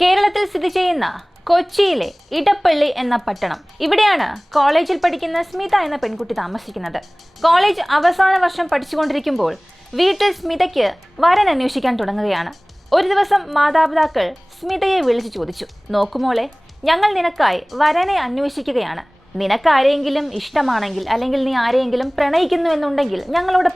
കേരളത്തിൽ സ്ഥിതി ചെയ്യുന്ന കൊച്ചിയിലെ ഇടപ്പള്ളി എന്ന പട്ടണം. ഇവിടെയാണ് കോളേജിൽ പഠിക്കുന്ന സ്മിത എന്ന പെൺകുട്ടി താമസിക്കുന്നത്. കോളേജ് അവസാന വർഷം പഠിച്ചുകൊണ്ടിരിക്കുമ്പോൾ വീട്ടിൽ സ്മിതയ്ക്ക് വരൻ അന്വേഷിക്കാൻ തുടങ്ങുകയാണ്. ഒരു ദിവസം മാതാപിതാക്കൾ സ്മിതയെ വിളിച്ചു ചോദിച്ചു നോക്കുമോളെ ഞങ്ങൾ നിനക്കായി വരനെ അന്വേഷിക്കുകയാണ്. നിനക്ക് ആരെയെങ്കിലും ഇഷ്ടമാണെങ്കിൽ അല്ലെങ്കിൽ നീ ആരെയെങ്കിലും പ്രണയിക്കുന്നു എന്നുണ്ടെങ്കിൽ ഞങ്ങളോട്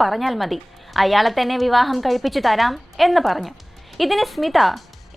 പറഞ്ഞാൽ മതി. അയാളെ തന്നെ വിവാഹം കഴിപ്പിച്ചു തരാം എന്ന് പറഞ്ഞു. ഇതിന് സ്മിത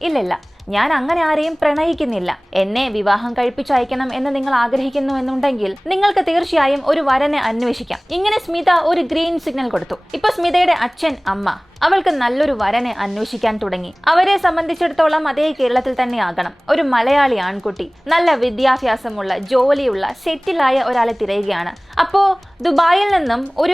ഇല്ലില്ല. ഞാൻ അങ്ങനെ ആരെയും പ്രണയിക്കുന്നില്ല. എന്നെ വിവാഹം കഴിപ്പിച്ചയക്കണം എന്ന് നിങ്ങൾ ആഗ്രഹിക്കുന്നു എന്നുണ്ടെങ്കിൽ നിങ്ങൾക്ക് തീർച്ചയായും ഒരു വരനെ അന്വേഷിക്കാം. ഇങ്ങനെ സ്മിത ഒരു ഗ്രീൻ സിഗ്നൽ കൊടുത്തു. ഇപ്പൊ സ്മിതയുടെ അച്ഛൻ അമ്മ. അവൾക്ക് നല്ലൊരു വരനെ അന്വേഷിക്കാൻ തുടങ്ങി. അവരെ സംബന്ധിച്ചിടത്തോളം അതേ കേരളത്തിൽ തന്നെ ആകണം. ഒരു മലയാളി ആൺകുട്ടി. നല്ല വിദ്യാഭ്യാസമുള്ള ജോലിയുള്ള സെറ്റിലായ ഒരാളെ തിരയുകയാണ്. അപ്പോ ദുബായിൽ നിന്നും ഒരു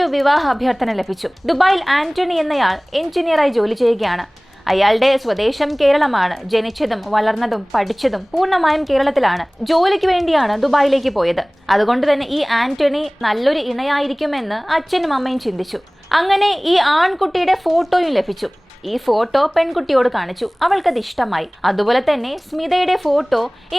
വിവാഹ അഭ്യർത്ഥന ലഭിച്ചു. ദുബായിൽ ആന്റണി എന്നയാൾ എഞ്ചിനീയറായി ജോലി ചെയ്യുകയാണ്. അയാളുടെ സ്വദേശം കേരളമാണ്. ജനിച്ചതും വളർന്നതും പഠിച്ചതും പൂർണമായും കേരളത്തിലാണ്. ജോലിക്ക് വേണ്ടിയാണ് ദുബായിലേക്ക് പോയത്. അതുകൊണ്ട് തന്നെ ഈ ആന്റണി നല്ലൊരു ഇണയായിരിക്കുമെന്ന് അച്ഛനും അമ്മയും ചിന്തിച്ചു. അങ്ങനെ ഈ ആൺകുട്ടിയുടെ ഫോട്ടോയും ലഭിച്ചു. ഈ ഫോട്ടോ പെൺകുട്ടിയോട് കാണിച്ചു. അവൾക്കത് ഇഷ്ടമായി. അതുപോലെ തന്നെ സ്മിതയുടെ ഫോട്ടോ ഈ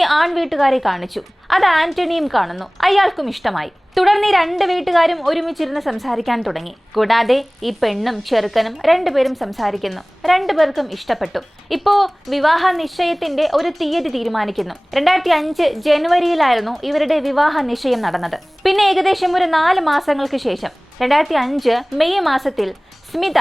ആൺ വീട്ടുകാരെ കാണിച്ചു. അത് ആന്റണിയും കാണുന്നു. അയാൾക്കും ഇഷ്ടമായി. തുടർന്ന് രണ്ട് വീട്ടുകാരും ഒരുമിച്ചിരുന്ന് സംസാരിക്കാൻ തുടങ്ങി. കൂടാതെ ഈ പെണ്ണും ചെറുക്കനും രണ്ടുപേരും സംസാരിക്കുന്നു. രണ്ടുപേർക്കും ഇഷ്ടപ്പെട്ടു. ഇപ്പോ വിവാഹ നിശ്ചയത്തിന്റെ ഒരു തീയതി തീരുമാനിക്കുന്നു. രണ്ടായിരത്തി അഞ്ച് ജനുവരിയിലായിരുന്നു ഇവരുടെ വിവാഹ നിശ്ചയം നടന്നത്. പിന്നെ ഏകദേശം ഒരു നാല് മാസങ്ങൾക്ക് ശേഷം. രണ്ടായിരത്തി അഞ്ച് മെയ് മാസത്തിൽ സ്മിത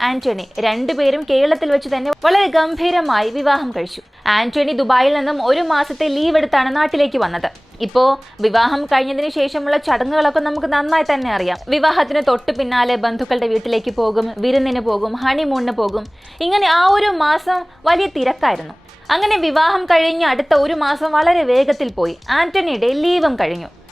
ആന്റണി രണ്ടുപേരും കേരളത്തിൽ വെച്ച് തന്നെ വളരെ ഗംഭീരമായി വിവാഹം കഴിച്ചു. ആന്റണി ദുബായിൽ നിന്നും ഒരു മാസത്തെ ലീവ് എടുത്താണ് നാട്ടിലേക്ക് വന്നത്. ഇപ്പോ വിവാഹം കഴിഞ്ഞതിന് ശേഷമുള്ള ചടങ്ങുകളൊക്കെ നമുക്ക് നന്നായി തന്നെ അറിയാം. വിവാഹത്തിന് തൊട്ട് പിന്നാലെ ബന്ധുക്കളുടെ വീട്ടിലേക്ക് പോകും വിരുന്നിന് പോകും ഹണിമൂണിന് പോകും. ഇങ്ങനെ ആ ഒരു മാസം വലിയ തിരക്കായിരുന്നു. അങ്ങനെ വിവാഹം കഴിഞ്ഞ് അടുത്ത ഒരു മാസം വളരെ വേഗത്തിൽ പോയി. ആന്റണിയുടെ ലീവും കഴിഞ്ഞു.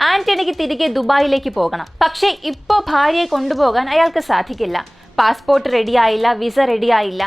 ആന്റണിക്ക് തിരികെ ദുബായിലേക്ക് പോകണം. പക്ഷേ ഇപ്പോൾ ഭാര്യയെ കൊണ്ടുപോകാൻ അയാൾക്ക് സാധിക്കില്ല. പാസ്പോർട്ട് റെഡിയായില്ല വിസ റെഡിയായില്ല.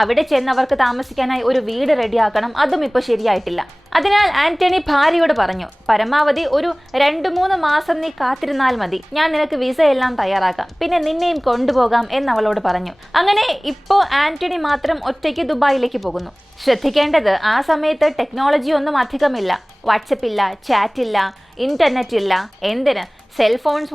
അവിടെ ചെന്ന് അവർക്ക് താമസിക്കാനായി ഒരു വീട് റെഡിയാക്കണം അതും ഇപ്പോൾ ശരിയായിട്ടില്ല. അതിനാൽ ആന്റണി ഭാര്യയോട് പറഞ്ഞു പരമാവധി ഒരു രണ്ട് മൂന്ന് മാസം നീ കാത്തിരുന്നാൽ മതി. ഞാൻ നിനക്ക് വിസ എല്ലാം തയ്യാറാക്കാം. പിന്നെ നിന്നെയും കൊണ്ടുപോകാം എന്ന് അവളോട് പറഞ്ഞു. അങ്ങനെ ഇപ്പോൾ ആന്റണി മാത്രം ഒറ്റയ്ക്ക് ദുബായിലേക്ക് പോകുന്നു. ശ്രദ്ധിക്കേണ്ടത് ആ സമയത്ത് ടെക്നോളജി ഒന്നും അധികമില്ല. വാട്സപ്പ് ഇല്ല ചാറ്റ് ഇല്ല ഇന്റർനെറ്റ് ഇല്ല എന്തിന്? സെൽഫോൺസ്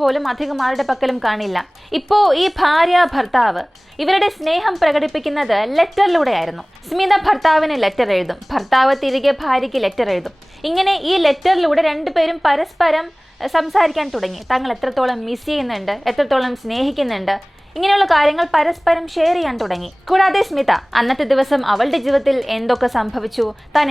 പോലും അധികം ആരുടെ പക്കലും കാണില്ല. ഇപ്പോ ഈ ഭാര്യ ഭർത്താവ് ഇവരുടെ സ്നേഹം പ്രകടിപ്പിക്കുന്നത് ലെറ്ററിലൂടെയായിരുന്നു. സ്മിത ഭർത്താവിന് ലെറ്റർ എഴുതും. ഭർത്താവ് തിരികെ ഭാര്യയ്ക്ക് ലെറ്റർ എഴുതും. ഇങ്ങനെ ഈ ലെറ്ററിലൂടെ രണ്ടുപേരും പരസ്പരം സംസാരിക്കാൻ തുടങ്ങി. തങ്ങൾ എത്രത്തോളം മിസ് ചെയ്യുന്നുണ്ട് എത്രത്തോളം സ്നേഹിക്കുന്നുണ്ട് ഇങ്ങനെയുള്ള കാര്യങ്ങൾ പരസ്പരം ഷെയർ ചെയ്യാൻ തുടങ്ങി. കൂടാതെ സ്മിത അന്നത്തെ ദിവസം അവളുടെ ജീവിതത്തിൽ എന്തൊക്കെ സംഭവിച്ചു? താൻ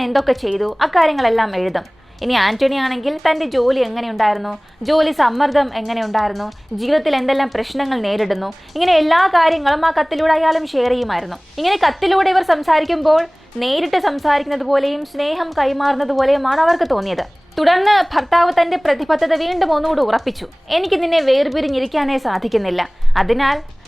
എന്തൊക്കെ ചെയ്തു? അക്കാര്യങ്ങളെല്ലാം എഴുതും. ഇനി ആന്റണി ആണെങ്കിൽ തന്റെ ജോലി എങ്ങനെയുണ്ടായിരുന്നു ജോലി സമ്മർദ്ദം എങ്ങനെയുണ്ടായിരുന്നു ജീവിതത്തിൽ എന്തെല്ലാം പ്രശ്നങ്ങൾ നേരിടുന്നു? ഇങ്ങനെ എല്ലാ കാര്യങ്ങളും ആ കത്തിലൂടെ അയാളും ഷെയർ ചെയ്യുമായിരുന്നു. ഇങ്ങനെ കത്തിലൂടെ ഇവർ സംസാരിക്കുമ്പോൾ നേരിട്ട് സംസാരിക്കുന്നത് പോലെയും സ്നേഹം കൈമാറുന്നത് പോലെയുമാണ് അവർക്ക് തോന്നിയത്. തുടർന്ന് ഭർത്താവ് തന്റെ പ്രതിബദ്ധത വീണ്ടും ഒന്നുകൂടി ഉറപ്പിച്ചു. എനിക്ക് നിന്നെ വേർപിരിഞ്ഞിരിക്കാനേ സാധിക്കുന്നില്ല. അതിനാൽ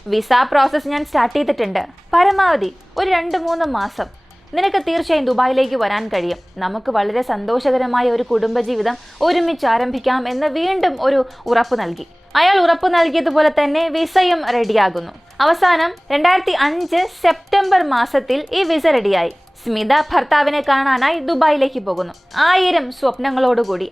വിസ പ്രോസസ്സ് ഞാൻ സ്റ്റാർട്ട് ചെയ്തിട്ടുണ്ട്. പരമാവധി ഒരു രണ്ട് മൂന്ന് മാസം. നിനക്ക് തീർച്ചയായും ദുബായിലേക്ക് വരാൻ കഴിയും. നമുക്ക് വളരെ സന്തോഷകരമായ ഒരു കുടുംബജീവിതം ഒരുമിച്ച് ആരംഭിക്കാം എന്ന് വീണ്ടും ഒരു ഉറപ്പ് നൽകി. അയാൾ ഉറപ്പ് നൽകിയതുപോലെ തന്നെ വിസയും റെഡിയാകുന്നു. അവസാനം രണ്ടായിരത്തി അഞ്ച് സെപ്റ്റംബർ മാസത്തിൽ ഈ വിസ റെഡിയായി. സ്മിത ഭർത്താവിനെ കാണാനായി ദുബായിലേക്ക് പോകുന്നു. ആയിരം സ്വപ്നങ്ങളോടുകൂടി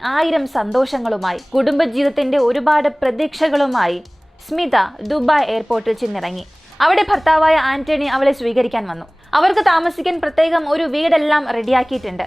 ആയിരം സന്തോഷങ്ങളുമായി കുടുംബജീവിതത്തിന്റെ ഒരുപാട് പ്രതീക്ഷകളുമായി സ്മിത ദുബായ് എയർപോർട്ടിൽ ചെന്നിറങ്ങി. അവിടെ ഭർത്താവായ ആന്റണി അവളെ സ്വീകരിക്കാൻ വന്നു. അവർക്ക് താമസിക്കാൻ പ്രത്യേകം ഒരു വീടെല്ലാം റെഡിയാക്കിയിട്ടുണ്ട്.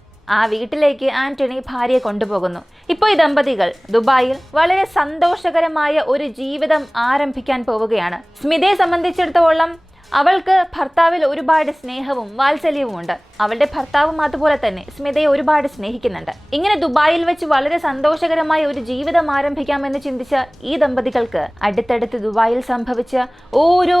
ആ വീട്ടിലേക്ക് ആന്റണി ഭാര്യയെ കൊണ്ടുപോകുന്നു. ഇപ്പോൾ ഈ ദമ്പതികൾ ദുബായിൽ വളരെ സന്തോഷകരമായ ഒരു ജീവിതം ആരംഭിക്കാൻ പോവുകയാണ്. സ്മിതയെ സംബന്ധിച്ചിടത്തോളം അവൾക്ക് ഭർത്താവിൽ ഒരുപാട് സ്നേഹവും വാത്സല്യവും ഉണ്ട് അവളുടെ ഭർത്താവും അതുപോലെ തന്നെ സ്മിതയെ ഒരുപാട് സ്നേഹിക്കുന്നുണ്ട്. ഇങ്ങനെ ദുബായിൽ വെച്ച് വളരെ സന്തോഷകരമായ ഒരു ജീവിതം ആരംഭിക്കാമെന്ന് ചിന്തിച്ച ഈ ദമ്പതികൾക്ക് അടുത്തടുത്ത് ദുബായിൽ സംഭവിച്ച ഓരോ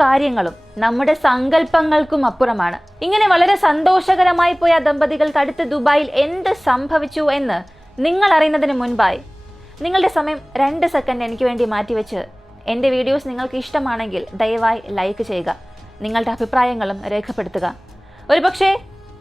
കാര്യങ്ങളും നമ്മുടെ സങ്കല്പങ്ങൾക്കും അപ്പുറമാണ്. ഇങ്ങനെ വളരെ സന്തോഷകരമായി പോയ ദമ്പതികൾ ദമ്പതികൾക്ക് അടുത്ത് ദുബായിൽ എന്ത് സംഭവിച്ചു എന്ന് നിങ്ങൾ അറിയുന്നതിന് മുൻപായി നിങ്ങളുടെ സമയം രണ്ട് സെക്കൻഡ് എനിക്ക് വേണ്ടി മാറ്റിവെച്ച് എന്റെ വീഡിയോസ് നിങ്ങൾക്ക് ഇഷ്ടമാണെങ്കിൽ ദയവായി ലൈക്ക് ചെയ്യുക. നിങ്ങളുടെ അഭിപ്രായങ്ങളും രേഖപ്പെടുത്തുക. ഒരുപക്ഷേ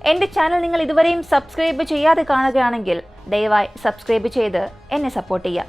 എന്റെ ചാനൽ നിങ്ങൾ ഇതുവരെയും സബ്സ്ക്രൈബ് ചെയ്യാതെ കാണുകയാണെങ്കിൽ ദയവായി സബ്സ്ക്രൈബ് ചെയ്ത് എന്നെ സപ്പോർട്ട് ചെയ്യുക.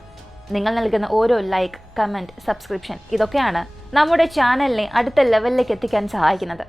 നിങ്ങൾ നൽകുന്ന ഓരോ ലൈക്ക് കമന്റ് സബ്സ്ക്രിപ്ഷൻ ഇതൊക്കെയാണ് നമ്മുടെ ചാനലിനെ അടുത്ത ലെവലിലേക്ക് എത്തിക്കാൻ സഹായിക്കുന്നത്.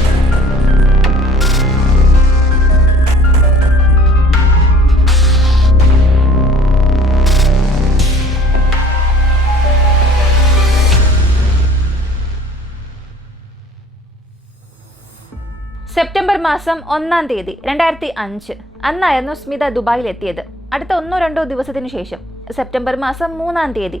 മാസം ഒന്നാം തീയതി രണ്ടായിരത്തി അഞ്ച് അന്നായിരുന്നു സ്മിത ദുബായിൽ എത്തിയത് അടുത്ത ഒന്നോ രണ്ടോ ദിവസത്തിന് ശേഷം സെപ്റ്റംബർ മാസം മൂന്നാം തീയതി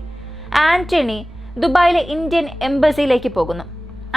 ആന്റണി ദുബായിലെ ഇന്ത്യൻ എംബസിയിലേക്ക് പോകുന്നു.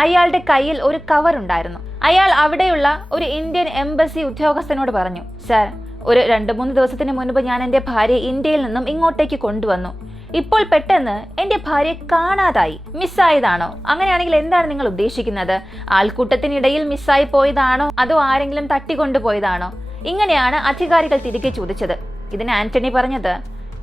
അയാളുടെ കയ്യിൽ ഒരു കവർ ഉണ്ടായിരുന്നു. അയാൾ അവിടെയുള്ള ഒരു ഇന്ത്യൻ എംബസി ഉദ്യോഗസ്ഥനോട് പറഞ്ഞു സർ ഒരു രണ്ട് മൂന്ന് ദിവസത്തിന് മുൻപ് ഞാൻ എന്റെ ഭാര്യയെ ഇന്ത്യയിൽ നിന്നും ഇങ്ങോട്ടേക്ക് കൊണ്ടുവന്നു. ഇപ്പോൾ പെട്ടെന്ന് എന്റെ ഭാര്യ കാണാതായി മിസ്സായതാണോ? അങ്ങനെയാണെങ്കിൽ എന്താണ് നിങ്ങൾ ഉദ്ദേശിക്കുന്നത്? ആൾക്കൂട്ടത്തിനിടയിൽ മിസ്സായി പോയതാണോ? അതോ ആരെങ്കിലും തട്ടിക്കൊണ്ടുപോയതാണോ? ഇങ്ങനെയാണ് അധികാരികൾ തിരികെ ചോദിച്ചത്. ഇതിന് ആന്റണി പറഞ്ഞത്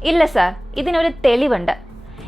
ഇല്ല സർ ഇതിനൊരു തെളിവുണ്ട്.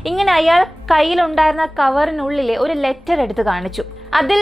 ഇങ്ങനെ അയാൾ കയ്യിലുണ്ടായിരുന്ന കവറിനുള്ളിലെ ഒരു ലെറ്റർ എടുത്ത് കാണിച്ചു. അതിൽ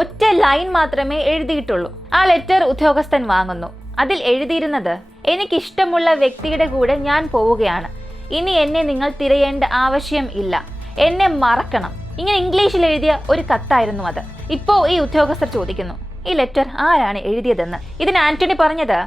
ഒറ്റ ലൈൻ മാത്രമേ എഴുതിയിട്ടുള്ളൂ. ആ ലെറ്റർ ഉദ്യോഗസ്ഥൻ വാങ്ങുന്നു. അതിൽ എഴുതിയിരുന്നത് എനിക്കിഷ്ടമുള്ള വ്യക്തിയുടെ കൂടെ ഞാൻ പോവുകയാണ്. ഇനി എന്നെ നിങ്ങൾ തിരയേണ്ട ആവശ്യം ഇല്ല. എന്നെ മറക്കണം. ഇങ്ങനെ ഇംഗ്ലീഷിൽ എഴുതിയ ഒരു കത്തായിരുന്നു അത്. ഇപ്പോൾ ഈ ഉദ്യോഗസ്ഥർ ചോദിക്കുന്നു ഈ ലെറ്റർ ആരാണ് എഴുതിയതെന്ന്? ഇതിന് ആന്റണി പറഞ്ഞത്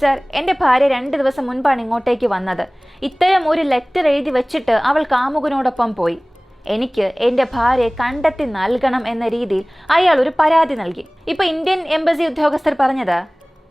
സർ എന്റെ ഭാര്യ രണ്ട് ദിവസം മുൻപാണ് ഇങ്ങോട്ടേക്ക് വന്നത്. ഇത്തരം ഒരു ലെറ്റർ എഴുതി വെച്ചിട്ട് അവൾ കാമുകനോടൊപ്പം പോയി. എനിക്ക് എന്റെ ഭാര്യയെ കണ്ടെത്തി നൽകണം എന്ന രീതിയിൽ അയാൾ ഒരു പരാതി നൽകി. ഇപ്പോൾ ഇന്ത്യൻ എംബസി ഉദ്യോഗസ്ഥർ പറഞ്ഞത്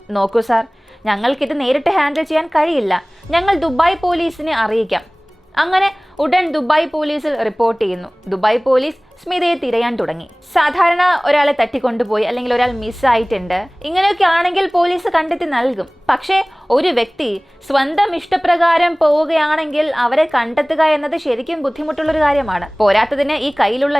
നോക്കൂ സാർ ഞങ്ങൾക്കിത് നേരിട്ട് ഹാൻഡിൽ ചെയ്യാൻ കഴിയില്ല. ഞങ്ങൾ ദുബായ് പോലീസിനെ അറിയിക്കാം. അങ്ങനെ ഉടൻ ദുബായ് പോലീസിൽ റിപ്പോർട്ട് ചെയ്യുന്നു. ദുബായ് പോലീസ് സ്മിതയെ തിരയാൻ തുടങ്ങി. സാധാരണ ഒരാളെ തട്ടിക്കൊണ്ടുപോയി അല്ലെങ്കിൽ ഒരാൾ മിസ്സായിട്ടുണ്ട് ഇങ്ങനെയൊക്കെ ആണെങ്കിൽ പോലീസ് കണ്ടെത്തി നൽകും. പക്ഷേ ഒരു വ്യക്തി സ്വന്തം ഇഷ്ടപ്രകാരം പോവുകയാണെങ്കിൽ അവരെ കണ്ടെത്തുക എന്നത് ശരിക്കും ബുദ്ധിമുട്ടുള്ളൊരു കാര്യമാണ്. പോരാത്തതിന് ഈ കയ്യിലുള്ള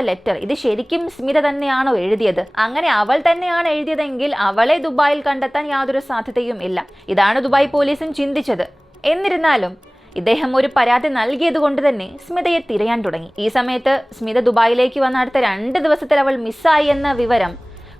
ലെറ്റർ ഇത് ശരിക്കും സ്മിത തന്നെയാണോ എഴുതിയത്? അങ്ങനെ അവൾ തന്നെയാണ് എഴുതിയതെങ്കിൽ അവളെ ദുബായിൽ കണ്ടെത്താൻ യാതൊരു സാധ്യതയും ഇല്ല. ഇതാണ് ദുബായ് പോലീസും ചിന്തിച്ചത്. എന്നിരുന്നാലും ഇദ്ദേഹം ഒരു പരാതി നൽകിയത് കൊണ്ട് തന്നെ സ്മിതയെ തിരയാൻ തുടങ്ങി. ഈ സമയത്ത് സ്മിത ദുബായിലേക്ക് വന്ന അടുത്ത രണ്ട് ദിവസത്തിൽ അവൾ മിസ്സായി എന്ന വിവരം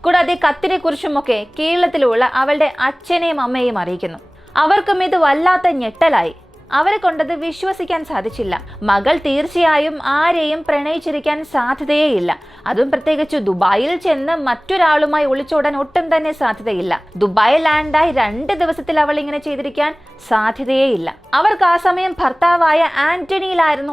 കൂടാതെ കത്തിനെ കുറിച്ചുമൊക്കെ കേരളത്തിലുള്ള അവളുടെ അച്ഛനെയും അമ്മയെയും അറിയിക്കുന്നു. അവർക്കും ഇത് വല്ലാത്ത ഞെട്ടലായി. അവരെ കൊണ്ടത് വിശ്വസിക്കാൻ സാധിച്ചില്ല. മകൾ തീർച്ചയായും ആരെയും പ്രണയിച്ചിരിക്കാൻ സാധ്യതയേയില്ല. അതും പ്രത്യേകിച്ച് ദുബായിൽ ചെന്ന് മറ്റൊരാളുമായി ഒളിച്ചോടാൻ ഒട്ടും തന്നെ സാധ്യതയില്ല. ദുബായ് ലാൻഡായി രണ്ട് ദിവസത്തിൽ അവൾ ഇങ്ങനെ ചെയ്തിരിക്കാൻ സാധ്യതയേയില്ല. അവർക്ക് ആ സമയം ഭർത്താവായ ആന്റണിയിലായിരുന്നു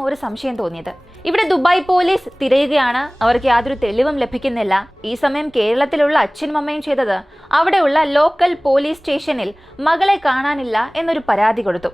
ഒരു സംശയം തോന്നിയത്. ഇവിടെ ദുബായ് പോലീസ് തിരയുകയാണ്. അവർക്ക് യാതൊരു തെളിവും ലഭിക്കുന്നില്ല. ഈ സമയം കേരളത്തിലുള്ള അച്ഛനും അമ്മയും ചെയ്തത് അവിടെയുള്ള ലോക്കൽ പോലീസ് സ്റ്റേഷനിൽ മകളെ കാണാനില്ല എന്നൊരു പരാതി കൊടുത്തു.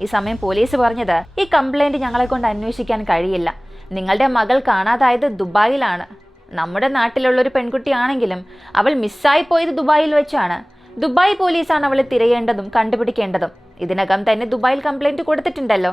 ഈ സമയം പോലീസ് പറഞ്ഞത് ഈ കംപ്ലൈന്റ് ഞങ്ങളെ കൊണ്ട് അന്വേഷിക്കാൻ കഴിയില്ല. നിങ്ങളുടെ മകൾ കാണാതായത് ദുബായിലാണ്. നമ്മുടെ നാട്ടിലുള്ള ഒരു പെൺകുട്ടിയാണെങ്കിലും അവൾ മിസ്സായി പോയത് ദുബായിൽ വെച്ചാണ്. ദുബായ് പോലീസാണ് അവളെ തിരയേണ്ടതും കണ്ടുപിടിക്കേണ്ടതും. ഇതിനകം തന്നെ ദുബായിൽ കംപ്ലൈന്റ് കൊടുത്തിട്ടുണ്ടല്ലോ.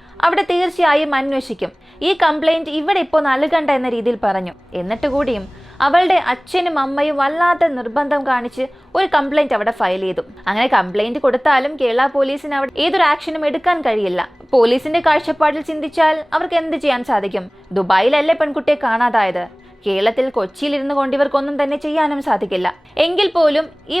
അവിടെ തീർച്ചയായും അന്വേഷിക്കും. ഈ കംപ്ലൈന്റ് ഇവിടെ ഇപ്പോൾ നൽകണ്ട എന്ന രീതിയിൽ പറഞ്ഞു. എന്നിട്ട് കൂടിയും അവളുടെ അച്ഛനും അമ്മയും വല്ലാത്ത നിർബന്ധം കാണിച്ച് ഒരു കംപ്ലൈന്റ് അവിടെ ഫയൽ ചെയ്തു. അങ്ങനെ കംപ്ലൈന്റ് കൊടുത്താലും കേരള പോലീസിന് അവിടെ ഏതൊരു ആക്ഷനും എടുക്കാൻ കഴിയില്ല. പോലീസിന്റെ കാഴ്ചപ്പാടിൽ ചിന്തിച്ചാൽ അവർക്ക് എന്ത് ചെയ്യാൻ സാധിക്കും? ദുബായിലല്ലേ പെൺകുട്ടിയെ കാണാതായത്? കേരളത്തിൽ കൊച്ചിയിലിരുന്നു കൊണ്ട് ഇവർക്കൊന്നും തന്നെ ചെയ്യാനും സാധിക്കില്ല. എങ്കിൽ പോലും ഈ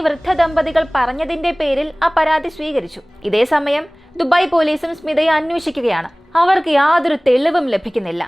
വൃദ്ധ ദമ്പതികൾ പറഞ്ഞതിന്റെ പേരിൽ ആ പരാതി സ്വീകരിച്ചു. ഇതേ സമയം ദുബായ് പോലീസും സ്മിതയെ അന്വേഷിക്കുകയാണ്. അവർക്ക് യാതൊരു തെളിവും ലഭിക്കുന്നില്ല.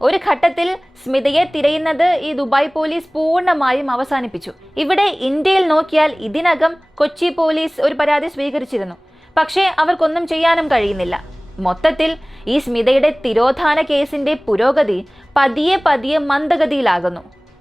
ഒരു ഘട്ടത്തിൽ സ്മിതയെ തിരയുന്നത് ഈ ദുബായ് പോലീസ് പൂർണമായും അവസാനിപ്പിച്ചു. ഇവിടെ ഇന്ത്യയിൽ നോക്കിയാൽ ഇതിനകം കൊച്ചി പോലീസ് ഒരു പരാതി സ്വീകരിച്ചിരുന്നു. പക്ഷേ അവർക്കൊന്നും ചെയ്യാനും കഴിയുന്നില്ല. മൊത്തത്തിൽ ഈ സ്മിതയുടെ തിരോധാന കേസിന്റെ പുരോഗതി പതിയെ പതിയെ മന്ദഗതിയിലാകുന്നു.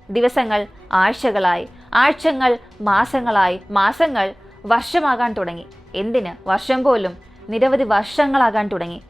ദിവസങ്ങൾ ആഴ്ചകളായി ആഴ്ചകൾ മാസങ്ങളായി മാസങ്ങൾ വർഷമാകാൻ തുടങ്ങി. എന്തിന്? വർഷം പോലും നിരവധി വർഷങ്ങളാകാൻ തുടങ്ങി.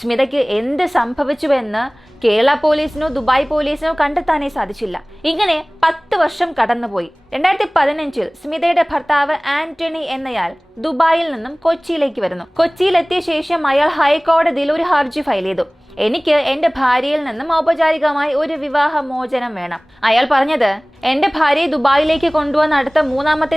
സ്മിതയ്ക്ക് എന്ത് സംഭവിച്ചുവെന്ന് കേരള പോലീസിനോ ദുബായ് പോലീസിനോ കണ്ടെത്താനേ സാധിച്ചില്ല. ഇങ്ങനെ പത്ത് വർഷം കടന്നുപോയി. രണ്ടായിരത്തി പതിനഞ്ചിൽ സ്മിതയുടെ ഭർത്താവ് ആന്റണി എന്നയാൾ ദുബായിൽ നിന്നും കൊച്ചിയിലേക്ക് വരുന്നു. കൊച്ചിയിലെത്തിയ ശേഷം അയാൾ ഹൈക്കോടതിയിൽ ഒരു ഹർജി ഫയൽ ചെയ്തു. എനിക്ക് എന്റെ ഭാര്യയിൽ നിന്നും ഔപചാരികമായി ഒരു വിവാഹ മോചനം വേണം. അയാൾ പറഞ്ഞത് എന്റെ ഭാര്യയെ ദുബായിലേക്ക് കൊണ്ടുവന്ന അടുത്ത മൂന്നാമത്തെ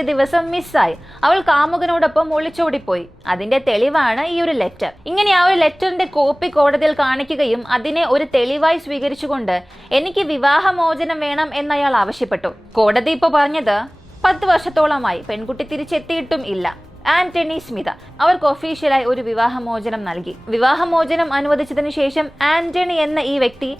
ദിവസം മിസ്സായി. അവൾ കാമുകനോടൊപ്പം ഒളിച്ചോടിപ്പോയി. അതിന്റെ തെളിവാണ് ഈ ഒരു ലെറ്റർ. ഇങ്ങനെ ആ ഒരു ലെറ്ററിന്റെ കോപ്പി കോടതിയിൽ കാണിക്കുകയും അതിനെ ഒരു തെളിവായി സ്വീകരിച്ചുകൊണ്ട് എനിക്ക് വിവാഹമോചനം വേണം എന്ന് അയാൾ ആവശ്യപ്പെട്ടു. കോടതി ഇപ്പോൾ പറഞ്ഞത് പത്ത് വർഷത്തോളമായി. പെൺകുട്ടി തിരിച്ചെത്തിയിട്ടും ഇല്ല. ആന്റണി സ്മിത. അവർക്ക് ഒഫീഷ്യലായി ഒരു വിവാഹമോചനം നൽകി. വിവാഹമോചനം അനുവദിച്ചതിന് ശേഷം ആന്റണി എന്ന ഈ വ്യക്തി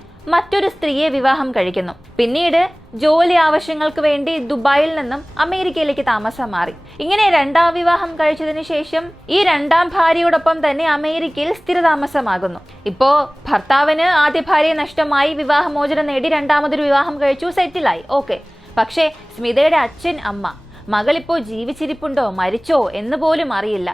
മറ്റൊരു സ്ത്രീയെ വിവാഹം കഴിക്കുന്നു. പിന്നീട് ജോലി ആവശ്യങ്ങൾക്ക് വേണ്ടി ദുബായിൽ നിന്നും അമേരിക്കയിലേക്ക് താമസം മാറി. ഇങ്ങനെ രണ്ടാം വിവാഹം കഴിച്ചതിന് ശേഷം ഈ രണ്ടാം ഭാര്യയോടൊപ്പം തന്നെ അമേരിക്കയിൽ സ്ഥിരതാമസമാകുന്നു. ഇപ്പോ ഭർത്താവിന് ആദ്യ ഭാര്യയെ നഷ്ടമായി വിവാഹമോചനം നേടി രണ്ടാമതൊരു വിവാഹം കഴിച്ചു സെറ്റിലായി. ഓക്കെ. പക്ഷേ സ്മിതയുടെ അച്ഛൻ അമ്മ മകളിപ്പോ ജീവിച്ചിരിപ്പുണ്ടോ മരിച്ചോ എന്ന് പോലും അറിയില്ല.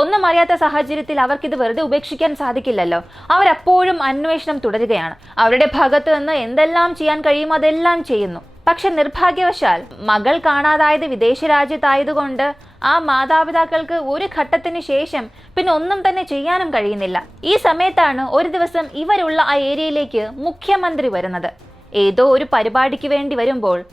ഒന്നും അറിയാത്ത സാഹചര്യത്തിൽ അവർക്കിത് വെറുതെ ഉപേക്ഷിക്കാൻ സാധിക്കില്ലല്ലോ. അവരപ്പോഴും അന്വേഷണം തുടരുകയാണ്. അവരുടെ ഭാഗത്ത് നിന്ന് എന്തെല്ലാം ചെയ്യാൻ കഴിയും അതെല്ലാം ചെയ്യുന്നു. പക്ഷെ നിർഭാഗ്യവശാൽ മകൾ കാണാതായത് വിദേശ രാജ്യത്തായതുകൊണ്ട് ആ മാതാപിതാക്കൾക്ക് ഒരു ഘട്ടത്തിന് ശേഷം പിന്നെ ഒന്നും തന്നെ ചെയ്യാനും കഴിയുന്നില്ല. ഈ സമയത്താണ് ഒരു ദിവസം ഇവരുള്ള ആ ഏരിയയിലേക്ക് മുഖ്യമന്ത്രി വരുന്നത്. ഏതോ ഒരു പരിപാടിക്ക് വേണ്ടി വരുമ്പോൾ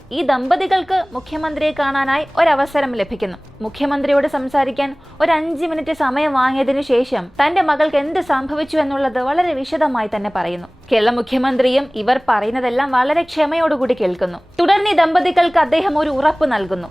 ഈ ദമ്പതികൾക്ക് മുഖ്യമന്ത്രിയെ കാണാനായി ഒരവസരം ലഭിക്കുന്നു. മുഖ്യമന്ത്രിയോട് സംസാരിക്കാൻ ഒരു അഞ്ച് മിനിറ്റ് സമയം വാങ്ങിയതിനു ശേഷം തന്റെ മകൾക്ക് എന്ത് സംഭവിച്ചു എന്നുള്ളത് വളരെ വിശദമായി തന്നെ പറയുന്നു. കേരള മുഖ്യമന്ത്രിയും ഇവർ പറയുന്നതെല്ലാം വളരെ ക്ഷമയോടുകൂടി കേൾക്കുന്നു. തുടർന്ന് ഈ ദമ്പതികൾക്ക് അദ്ദേഹം ഒരു ഉറപ്പ് നൽകുന്നു.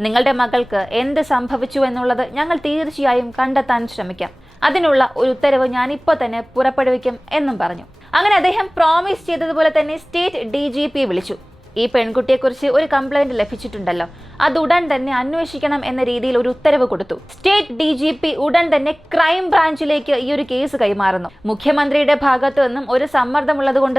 നിങ്ങളുടെ മകൾക്ക് എന്ത് സംഭവിച്ചു എന്നുള്ളത് ഞങ്ങൾ തീർച്ചയായും കണ്ടെത്താൻ ശ്രമിക്കാം. അതിനുള്ള ഒരു ഉത്തരവ് ഞാൻ ഇപ്പൊ തന്നെ പുറപ്പെടുവിക്കും എന്നും പറഞ്ഞു. അങ്ങനെ അദ്ദേഹം പ്രോമിസ് ചെയ്തതുപോലെ തന്നെ സ്റ്റേറ്റ് ഡി വിളിച്ചു. ഈ പെൺകുട്ടിയെക്കുറിച്ച് ഒരു കംപ്ലൈന്റ് ലഭിച്ചിട്ടുണ്ടല്ലോ. അത് ഉടൻ തന്നെ അന്വേഷിക്കണം എന്ന രീതിയിൽ ഒരു ഉത്തരവ് കൊടുത്തു. സ്റ്റേറ്റ് ഡി ജി പി ഉടൻ തന്നെ ക്രൈം ബ്രാഞ്ചിലേക്ക് ഈ ഒരു കേസ് കൈമാറുന്നു. മുഖ്യമന്ത്രിയുടെ ഭാഗത്തു നിന്നും ഒരു സമ്മർദ്ദമുള്ളത് കൊണ്ട്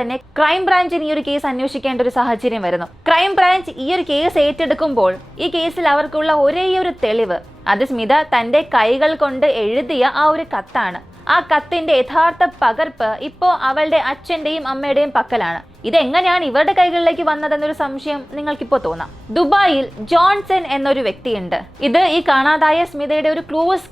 തന്നെ ക്രൈം ബ്രാഞ്ചിന് ഈ ഒരു കേസ് അന്വേഷിക്കേണ്ട ഒരു സാഹചര്യം വരുന്നു. ക്രൈം ബ്രാഞ്ച് ഈ ഒരു കേസ് ഏറ്റെടുക്കുമ്പോൾ ഈ കേസിൽ അവർക്കുള്ള ഒരേ ഒരു തെളിവ്. അത് സ്മിത തന്റെ കൈകൾ കൊണ്ട് എഴുതിയ ആ ഒരു കത്താണ്. ആ കത്തിന്റെ യഥാർത്ഥ പകർപ്പ് ഇപ്പോ അവളുടെ അച്ഛന്റെയും അമ്മയുടെയും പക്കലാണ്. ഇതെങ്ങനെയാണ് ഇവരുടെ കൈകളിലേക്ക് വന്നതെന്നൊരു സംശയം നിങ്ങൾക്കിപ്പോൾ തോന്നാം. ദുബായിൽ ജോൺസൺ എന്നൊരു വ്യക്തിയുണ്ട്. ഇത് ഈ കാണാതായ സ്മിതയുടെ ഒരു ക്ലോസ്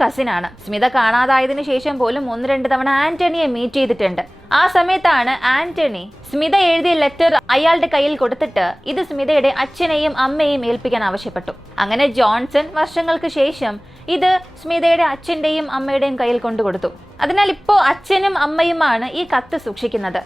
കസിൻ ആണ് സ്മിത കാണാതായതിനു ശേഷം പോലും ഒന്ന് രണ്ട് തവണ ആന്റണിയെ മീറ്റ് ചെയ്തിട്ടുണ്ട്. ആ സമയത്താണ് ആന്റണി സ്മിത എഴുതിയ ലെറ്റർ അയാളുടെ കയ്യിൽ കൊടുത്തിട്ട് ഇത് സ്മിതയുടെ അച്ഛനെയും അമ്മയെയും ഏൽപ്പിക്കാൻ ആവശ്യപ്പെട്ടു. അങ്ങനെ ജോൺസൺ വർഷങ്ങൾക്ക് ശേഷം ഇത് സ്മിതയുടെ അച്ഛന്റെയും അമ്മയുടെയും കയ്യിൽ കൊണ്ടു കൊടുത്തു അതിനാൽ ഇപ്പോൾ അച്ഛനും അമ്മയുമാണ് ഈ കത്ത് സൂക്ഷിക്കുന്നത്.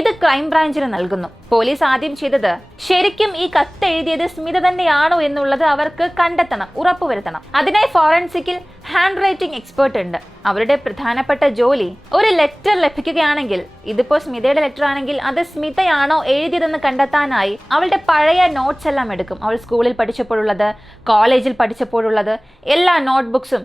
ഇത് ക്രൈംബ്രാഞ്ചിന് നൽകുന്നു. പോലീസ് ആദ്യം ചെയ്തത് ശരിക്കും ഈ കത്ത് എഴുതിയത് സ്മിത തന്നെയാണോ എന്നുള്ളത് അവർക്ക് കണ്ടെത്തണം ഉറപ്പുവരുത്തണം. അതിനായി ഫോറൻസിക്കിൽ ഹാൻഡ് റൈറ്റിംഗ് എക്സ്പേർട്ട് ഉണ്ട്. അവരുടെ പ്രധാനപ്പെട്ട ജോലി ഒരു ലെറ്റർ ലഭിക്കുകയാണെങ്കിൽ ഇതിപ്പോ സ്മിതയുടെ ലെറ്റർ ആണെങ്കിൽ അത് സ്മിതയാണോ എഴുതിയതെന്ന് കണ്ടെത്താനായി അവളുടെ പഴയ നോട്ട്സ് എല്ലാം എടുക്കും. അവൾ സ്കൂളിൽ പഠിച്ചപ്പോഴുള്ളത് കോളേജിൽ പഠിച്ചപ്പോഴുള്ളത് എല്ലാ നോട്ട്ബുക്സും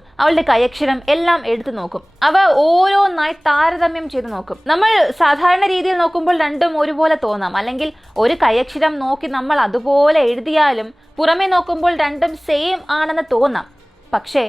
അവളുടെ കൈയക്ഷരം എല്ലാം എടുത്തു നോക്കും. അവ ഓരോന്നായി താരതമ്യം ചെയ്തു നോക്കും. നമ്മൾ സാധാരണ രീതിയിൽ നോക്കുമ്പോൾ രണ്ടും ഒരുപോലെ തോന്നാം. അല്ലെങ്കിൽ ഒരു കൈയക്ഷരം നോക്കി നമ്മൾ അതുപോലെ എഴുതിയാലും പുറമെ നോക്കുമ്പോൾ രണ്ടും സെയിം ആണെന്ന് തോന്നാം. പക്ഷേ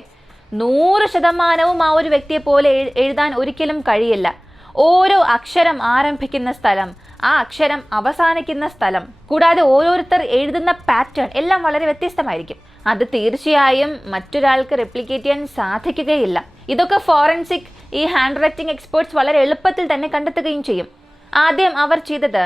നൂറ് ശതമാനവും ആ ഒരു വ്യക്തിയെ പോലെ എഴുതാൻ ഒരിക്കലും കഴിയില്ല. ഓരോ അക്ഷരം ആരംഭിക്കുന്ന സ്ഥലം ആ അക്ഷരം അവസാനിക്കുന്ന സ്ഥലം കൂടാതെ ഓരോരുത്തർ എഴുതുന്ന പാറ്റേൺ എല്ലാം വളരെ വ്യത്യസ്തമായിരിക്കും. അത് തീർച്ചയായും മറ്റൊരാൾക്ക് റെപ്ലിക്കേറ്റ് ചെയ്യാൻ സാധിക്കുകയില്ല. ഇതൊക്കെ ഫോറൻസിക് ഈ ഹാൻഡ് റൈറ്റിംഗ് എക്സ്പേർട്സ് വളരെ എളുപ്പത്തിൽ തന്നെ കണ്ടെത്തുകയും ചെയ്യും. ആദ്യം അവർ ചെയ്തത്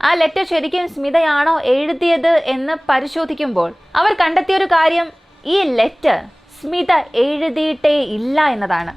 ആ ലെറ്റർ ശരിക്കും സ്മിതയാണോ എഴുതിയത് എന്ന് പരിശോധിക്കുമ്പോൾ അവർ കണ്ടെത്തിയ ഒരു കാര്യം ഈ ലെറ്റർ സ്മിത എഴുതിയിട്ടേ ഇല്ല എന്നതാണ്.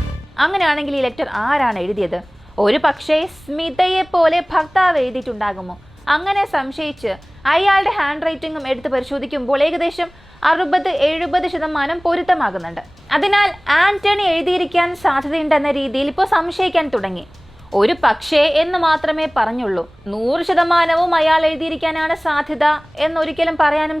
അങ്ങനെയാണെങ്കിൽ ഈ ലെറ്റർ ആരാണ് എഴുതിയത്? ഒരു പക്ഷേ സ്മിതയെ പോലെ ഭർത്താവ് എഴുതിയിട്ടുണ്ടാകുമോ? അങ്ങനെ സംശയിച്ച് അയാളുടെ ഹാൻഡ് റൈറ്റിംഗും എടുത്ത് പരിശോധിക്കുമ്പോൾ ഏകദേശം അറുപത് എഴുപത് ശതമാനം പൊരുത്തമാകുന്നുണ്ട്. അതിനാൽ ആന്റണി എഴുതിയിരിക്കാൻ സാധ്യതയുണ്ടെന്ന രീതിയിൽ ഇപ്പോൾ സംശയിക്കാൻ തുടങ്ങി. ഒരു പക്ഷേ എന്ന് മാത്രമേ പറഞ്ഞുള്ളൂ. നൂറ് ശതമാനവും അയാൾ എഴുതിയിരിക്കാനാണ് സാധ്യത എന്നൊരിക്കലും പറയാനും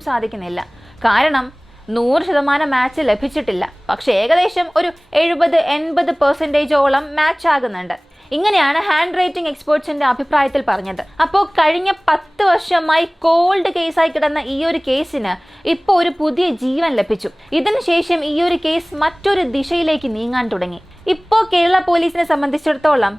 സാധിക്കുന്നില്ല. കാരണം നൂറ് ശതമാനം മാച്ച് ലഭിച്ചിട്ടില്ല. പക്ഷേ ഏകദേശം ഒരു എഴുപത് എൺപത് പെർസെന്റേജോളം മാച്ച് ആകുന്നുണ്ട് ഇങ്ങനെയാണ് ഹാൻഡ് റൈറ്റിംഗ് എക്സ്പേർട്സിന്റെ അഭിപ്രായത്തിൽ പറഞ്ഞത്. അപ്പോൾ കഴിഞ്ഞ പത്ത് വർഷമായി കോൾഡ് കേസായി കിടന്ന ഈ ഒരു കേസിന് ഇപ്പോൾ ഒരു പുതിയ ജീവൻ ലഭിച്ചു. ഇതിനുശേഷം ഈ ഒരു കേസ് മറ്റൊരു ദിശയിലേക്ക് നീങ്ങാൻ തുടങ്ങി. ഇപ്പോൾ കേരള പോലീസിനെ സംബന്ധിച്ചിടത്തോളം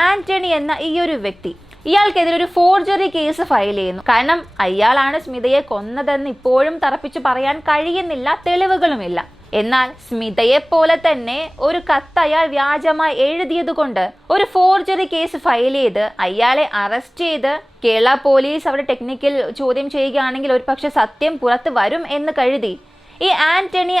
ആന്റണി എന്ന ഈ ഒരു വ്യക്തി ഇയാൾക്കെതിരെ ഒരു ഫോർജറി കേസ് ഫയൽ ചെയ്യുന്നു. കാരണം അയാളാണ് സ്മിതയെ കൊന്നതെന്ന് ഇപ്പോഴും തറപ്പിച്ചു പറയാൻ കഴിയുന്നില്ല തെളിവുകളുമില്ല. എന്നാൽ സ്മിതയെ പോലെ തന്നെ ഒരു കത്ത് അയാൾ വ്യാജമായി എഴുതിയത് കൊണ്ട് ഒരു ഫോർജറി കേസ് ഫയൽ ചെയ്ത് അയാളെ അറസ്റ്റ് ചെയ്ത് കേരള പോലീസ് അവിടെ ടെക്നിക്കൽ ചോദ്യം ചെയ്യുകയാണെങ്കിൽ ഒരു പക്ഷെ സത്യം പുറത്ത് വരും എന്ന് കരുതി. ഈ ആന്റണിയെ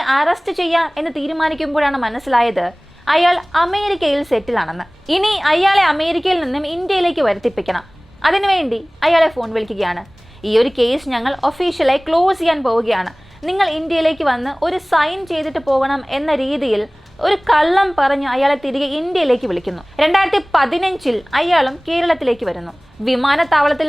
അറസ്റ്റ് ചെയ്യാം എന്ന് തീരുമാനിക്കുമ്പോഴാണ് മനസ്സിലായത് അയാൾ അമേരിക്കയിൽ സെറ്റിലാണെന്ന് ഇനി അയാളെ അമേരിക്കയിൽ നിന്നും ഇന്ത്യയിലേക്ക് വരുത്തിപ്പിക്കണം. അതിനുവേണ്ടി അയാളെ ഫോൺ വിളിക്കുകയാണ്. ഈ ഒരു കേസ് ഞങ്ങൾ ഒഫീഷ്യലായി ക്ലോസ് ചെയ്യാൻ പോവുകയാണ്. നിങ്ങൾ ഇന്ത്യയിലേക്ക് വന്ന് ഒരു സൈൻ ചെയ്തിട്ട് പോകണം എന്ന രീതിയിൽ ഒരു കള്ളം പറഞ്ഞു അയാളെ തിരികെ ഇന്ത്യയിലേക്ക് വിളിക്കുന്നു. രണ്ടായിരത്തി പതിനഞ്ചിൽ അയാളും കേരളത്തിലേക്ക് വരുന്നു. വിമാനത്താവളത്തിൽ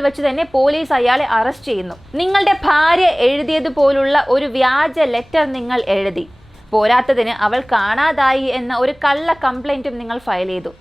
വെച്ച് തന്നെ പോലീസ് അയാളെ അറസ്റ്റ് ചെയ്യുന്നു. നിങ്ങളുടെ ഭാര്യ എഴുതിയതുപോലുള്ള ഒരു വ്യാജ ലെറ്റർ നിങ്ങൾ എഴുതി. പോരാത്തതിന് അവൾ കാണാതായി എന്ന ഒരു കള്ള കംപ്ലൈന്റും നിങ്ങൾ ഫയൽ ചെയ്തു.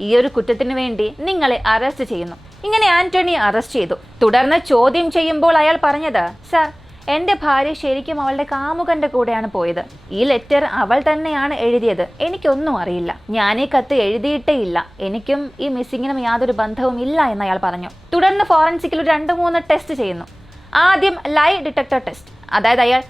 ഈ ഒരു കുറ്റത്തിന് വേണ്ടി നിങ്ങളെ അറസ്റ്റ് ചെയ്യുന്നു. ഇങ്ങനെ ആന്റണി അറസ്റ്റ് ചെയ്തു. തുടർന്ന് ചോദ്യം ചെയ്യുമ്പോൾ അയാൾ പറഞ്ഞത് സർ എന്റെ ഭാര്യ ശരിക്കും അവളുടെ കാമുകന്റെ കൂടെയാണ് പോയത്. ഈ ലെറ്റർ അവൾ തന്നെയാണ് എഴുതിയത്. എനിക്കൊന്നും അറിയില്ല. ഞാൻ ഈ കത്ത് എഴുതിയിട്ടേ ഇല്ല. എനിക്കും ഈ മിസ്സിങ്ങിനും യാതൊരു ബന്ധവും ഇല്ല എന്ന് അയാൾ പറഞ്ഞു. തുടർന്ന് ഫോറൻസിക്കിൽ ഒരു രണ്ട് മൂന്ന് ടെസ്റ്റ് ചെയ്യുന്നു. ആദ്യം ലൈ ഡിറ്റക്ടർ ടെസ്റ്റ് അതായത് അയാൾ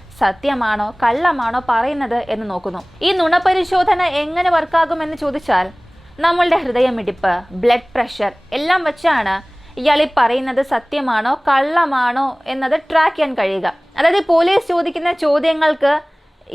സത്യമാണോ കള്ളമാണോ പറയുന്നത് എന്ന് നോക്കുന്നു. ഈ നുണപരിശോധന എങ്ങനെ വർക്കാകുമെന്ന് ചോദിച്ചാൽ നമ്മളുടെ ഹൃദയമിടിപ്പ് ബ്ലഡ് പ്രഷർ എല്ലാം വെച്ചാണ് ഇയാൾ ഈ പറയുന്നത് സത്യമാണോ കള്ളമാണോ എന്നത് ട്രാക്ക് ചെയ്യാൻ കഴിയുക. അതായത് പോലീസ് ചോദിക്കുന്ന ചോദ്യങ്ങൾക്ക്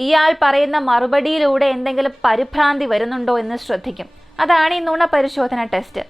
ഇയാൾ പറയുന്ന മറുപടിയിലൂടെ എന്തെങ്കിലും പരിഭ്രാന്തി വരുന്നുണ്ടോ എന്ന് ശ്രദ്ധിക്കും. അതാണ് ഈ നുണ പരിശോധന ടെസ്റ്റ്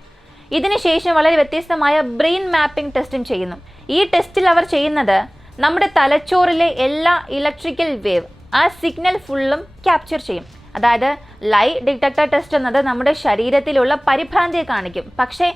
ഇതിനുശേഷം വളരെ വ്യത്യസ്തമായ ബ്രെയിൻ മാപ്പിംഗ് ടെസ്റ്റും ചെയ്യുന്നു. ഈ ടെസ്റ്റിൽ അവർ ചെയ്യുന്നത് നമ്മുടെ തലച്ചോറിലെ എല്ലാ ഇലക്ട്രിക്കൽ വേവ് ആ സിഗ്നൽ ഫുള്ളും ക്യാപ്ചർ ചെയ്യും. അതായത് ലൈ ഡിറ്റക്ടർ ടെസ്റ്റ് എന്നത് നമ്മുടെ ശരീരത്തിലുള്ള പരിഭ്രാന്തിയെ കാണിക്കും. പക്ഷേ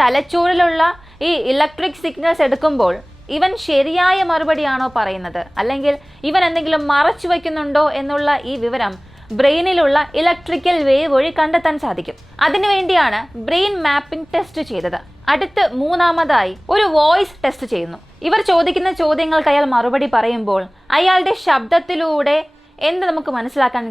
തലച്ചോറിലുള്ള ഈ ഇലക്ട്രിക് സിഗ്നൽസ് എടുക്കുമ്പോൾ ഇവൻ ശരിയായ മറുപടിയാണോ പറയുന്നത്? അല്ലെങ്കിൽ ഇവൻ എന്തെങ്കിലും മറച്ചു വയ്ക്കുന്നുണ്ടോ എന്നുള്ള ഈ വിവരം ബ്രെയിനിലുള്ള ഇലക്ട്രിക്കൽ വേവ് വഴി കണ്ടെത്താൻ സാധിക്കും. അതിനുവേണ്ടിയാണ് ബ്രെയിൻ മാപ്പിംഗ് ടെസ്റ്റ് ചെയ്തത്. അടുത്ത് മൂന്നാമതായി ഒരു വോയിസ് ടെസ്റ്റ് ചെയ്യുന്നു. ഇവർ ചോദിക്കുന്ന ചോദ്യങ്ങൾക്ക് അയാൾ മറുപടി പറയുമ്പോൾ അയാളുടെ ശബ്ദത്തിലൂടെ എന്ത് നമുക്ക് മനസ്സിലാക്കാൻ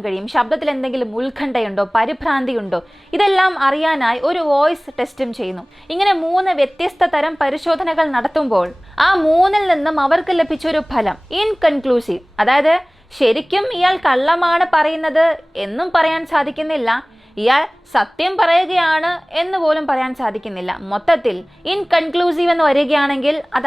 കഴിയും? ശബ്ദത്തിൽ എന്തെങ്കിലും ഉത്കണ്ഠയുണ്ടോ? പരിഭ്രാന്തിയുണ്ടോ? ഇതെല്ലാം അറിയാനായി ഒരു വോയിസ് ടെസ്റ്റും ചെയ്യുന്നു. ഇങ്ങനെ മൂന്ന് വ്യത്യസ്ത തരം പരിശോധനകൾ നടത്തുമ്പോൾ ആ മൂന്നിൽ നിന്നും അവർക്ക് ലഭിച്ചൊരു ഫലം ഇൻകൺക്ലൂസീവ് അതായത് ശരിക്കും ഇയാൾ കള്ളമാണ് പറയുന്നത് എന്നും പറയാൻ സാധിക്കുന്നില്ല. ഇയാൾ സത്യം പറയുകയാണ് എന്ന് പോലും പറയാൻ സാധിക്കുന്നില്ല. മൊത്തത്തിൽ ഇൻകൺക്ലൂസീവ് എന്ന് വരികയാണെങ്കിൽ അത്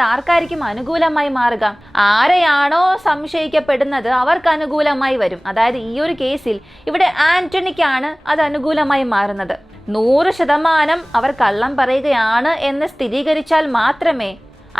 ആർക്കായിരിക്കും അനുകൂലമായി മാറുക? ആരെയാണോ സംശയിക്കപ്പെടുന്നത് അവർക്ക് അനുകൂലമായി വരും. അതായത് ഈ ഒരു കേസിൽ ഇവിടെ ആന്റണിക്കാണ് അത് അനുകൂലമായി മാറുന്നത്. നൂറ് ശതമാനം അവർ കള്ളം പറയുകയാണ് എന്ന് സ്ഥിരീകരിച്ചാൽ മാത്രമേ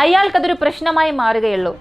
അയാൾക്കതൊരു പ്രശ്നമായി മാറുകയുള്ളൂ.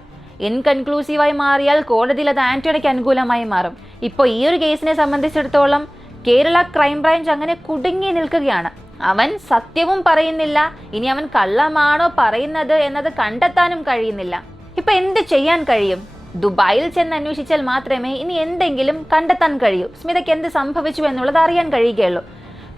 ഇൻകൺക്ലൂസീവായി മാറിയാൽ കോടതിയിൽ അത് ആന്റണിക്ക് അനുകൂലമായി മാറും. ഇപ്പോൾ ഈ ഒരു കേസിനെ സംബന്ധിച്ചിടത്തോളം കേരള ക്രൈംബ്രാഞ്ച് അങ്ങനെ കുടുങ്ങി നിൽക്കുകയാണ്. അവൻ സത്യവും പറയുന്നില്ല. ഇനി അവൻ കള്ളമാണോ പറയുന്നത് എന്നത് കണ്ടെത്താനും കഴിയുന്നില്ല. ഇപ്പൊ എന്ത് ചെയ്യാൻ കഴിയും? ദുബായിൽ ചെന്ന് അന്വേഷിച്ചാൽ മാത്രമേ ഇനി എന്തെങ്കിലും കണ്ടെത്താൻ കഴിയൂ. സ്മിതയ്ക്ക് എന്ത് സംഭവിച്ചു എന്നുള്ളത് അറിയാൻ കഴിയുകയുള്ളൂ.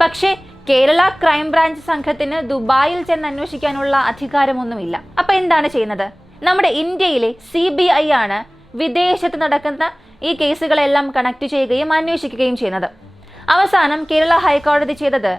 പക്ഷേ കേരള ക്രൈംബ്രാഞ്ച് സംഘത്തിന് ദുബായിൽ ചെന്ന് അന്വേഷിക്കാനുള്ള അധികാരമൊന്നുമില്ല. അപ്പൊ എന്താണ് ചെയ്യുന്നത്? നമ്മുടെ ഇന്ത്യയിലെ സി ബി ഐ ആണ് വിദേശത്ത് നടക്കുന്ന ഈ കേസുകളെല്ലാം കണക്ട് ചെയ്യുകയും അന്വേഷിക്കുകയും ചെയ്യുന്നത്. അവസാനം കേരള ഹൈക്കോടതി ചെയ്തത്.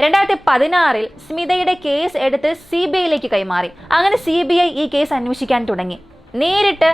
രണ്ടായിരത്തി പതിനാറിൽ സ്മിതയുടെ കേസ് എടുത്ത് സി ബി ഐയിലേക്ക് കൈമാറി. അങ്ങനെ സി ബി ഐ ഈ കേസ് അന്വേഷിക്കാൻ തുടങ്ങി. നേരിട്ട്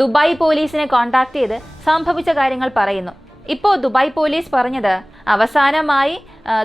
ദുബായ് പോലീസിനെ കോൺടാക്ട് ചെയ്ത് സംഭവിച്ച കാര്യങ്ങൾ പറയുന്നു. ഇപ്പോൾ ദുബായ് പോലീസ് പറഞ്ഞത് അവസാനമായി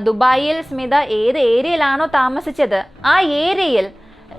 ദുബായിൽ സ്മിത ഏത് ഏരിയയിലാണോ താമസിച്ചത് ആ ഏരിയയിൽ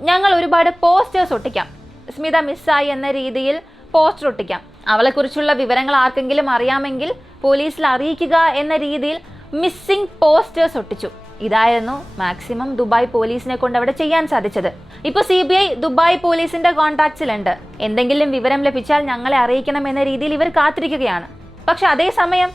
ഞങ്ങൾ ഒരുപാട് പോസ്റ്റേഴ്സ് ഒട്ടിക്കാം. സ്മിത മിസ്സായി എന്ന രീതിയിൽ പോസ്റ്റർ ഒട്ടിക്കാം. അവളെക്കുറിച്ചുള്ള വിവരങ്ങൾ ആർക്കെങ്കിലും അറിയാമെങ്കിൽ പോലീസിൽ അറിയിക്കുക എന്ന രീതിയിൽ മിസ്സിംഗ് പോസ്റ്റേഴ്സ് ഒട്ടിച്ചു. ഇതായിരുന്നു മാക്സിമം ദുബായ് പോലീസിനെ കൊണ്ട് അവിടെ ചെയ്യാൻ സാധിച്ചത്. ഇപ്പോൾ സി ബി ഐ ദുബായ് പോലീസിന്റെ കോൺടാക്ട്സിലുണ്ട് എന്തെങ്കിലും വിവരം ലഭിച്ചാൽ ഞങ്ങളെ അറിയിക്കണം എന്ന രീതിയിൽ ഇവർ കാത്തിരിക്കുകയാണ്. പക്ഷെ അതേസമയം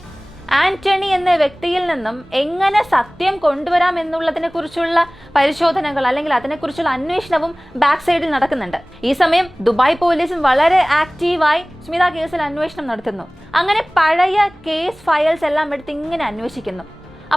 ആന്റണി എന്ന വ്യക്തിയിൽ നിന്നും എങ്ങനെ സത്യം കൊണ്ടുവരാം എന്നുള്ളതിനെ കുറിച്ചുള്ള പരിശോധനകൾ അല്ലെങ്കിൽ അതിനെക്കുറിച്ചുള്ള അന്വേഷണവും ബാക്ക് സൈഡിൽ നടക്കുന്നുണ്ട്. ഈ സമയം ദുബായ് പോലീസും വളരെ ആക്റ്റീവായി സ്മിത കേസിൽ അന്വേഷണം നടത്തുന്നു. അങ്ങനെ പഴയ കേസ് ഫയൽസ് എല്ലാം എടുത്ത് ഇങ്ങനെ അന്വേഷിക്കുന്നു.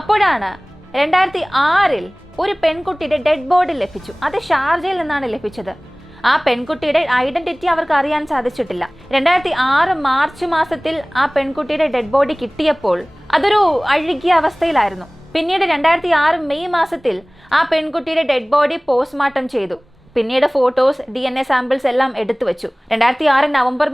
അപ്പോഴാണ് രണ്ടായിരത്തി ആറിൽ ഒരു പെൺകുട്ടിയുടെ ഡെഡ് ബോഡി ലഭിച്ചു. അത് ഷാർജയിൽ നിന്നാണ് ലഭിച്ചത്. ആ പെൺകുട്ടിയുടെ ഐഡന്റിറ്റി അവർക്ക് അറിയാൻ സാധിച്ചിട്ടില്ല. രണ്ടായിരത്തി ആറ് മാർച്ച് മാസത്തിൽ ആ പെൺകുട്ടിയുടെ ഡെഡ് ബോഡി കിട്ടിയപ്പോൾ അതൊരു അഴുകിയ അവസ്ഥയിലായിരുന്നു. പിന്നീട് രണ്ടായിരത്തി ആറ് മെയ് മാസത്തിൽ ആ പെൺകുട്ടിയുടെ ഡെഡ് ബോഡി പോസ്റ്റ്മോർട്ടം ചെയ്തു. പിന്നീട് photos D N A samples എല്ലാം എടുത്തു വെച്ചു. രണ്ടായിരത്തി ആറ് നവംബർ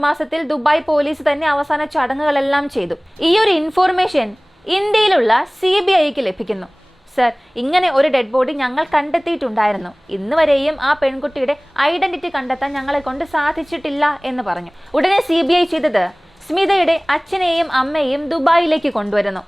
മാസത്തിൽ ദുബായ് പോലീസ് തന്നെ അവസാന ചടങ്ങുകളെല്ലാം ചെയ്തു. ഈ ഒരു ഇൻഫോർമേഷൻ ഇന്ത്യയിലുള്ള സി ബി ഐക്ക് ലഭിക്കുന്നു. സർ ഇങ്ങനെ ഒരു ഡെഡ് ബോഡി ഞങ്ങൾ കണ്ടെത്തിയിട്ടുണ്ടായിരുന്നു. ഇന്ന് വരെയും ആ പെൺകുട്ടിയുടെ ഐഡന്റിറ്റി കണ്ടെത്താൻ ഞങ്ങളെ കൊണ്ട് സാധിച്ചിട്ടില്ല എന്ന് പറഞ്ഞു. ഉടനെ സി ബി ഐ ചെയ്തത് സ്മിതയുടെ അച്ഛനെയും അമ്മയെയും ദുബായിലേക്ക് കൊണ്ടുവരുന്നു.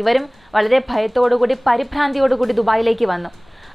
ഇവരും വളരെ ഭയത്തോടുകൂടി പരിഭ്രാന്തിയോടുകൂടി ദുബായിലേക്ക് വന്നു.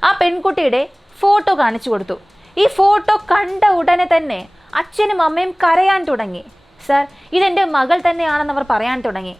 ആ പെൺകുട്ടിയുടെ ഫോട്ടോ കാണിച്ചു കൊടുത്തു. ഈ ഫോട്ടോ കണ്ട ഉടനെ തന്നെ അച്ഛനും അമ്മയും കരയാൻ തുടങ്ങി. സർ ഇതെന്റെ മകൾ തന്നെയാണെന്ന് അവർ പറയാൻ തുടങ്ങി.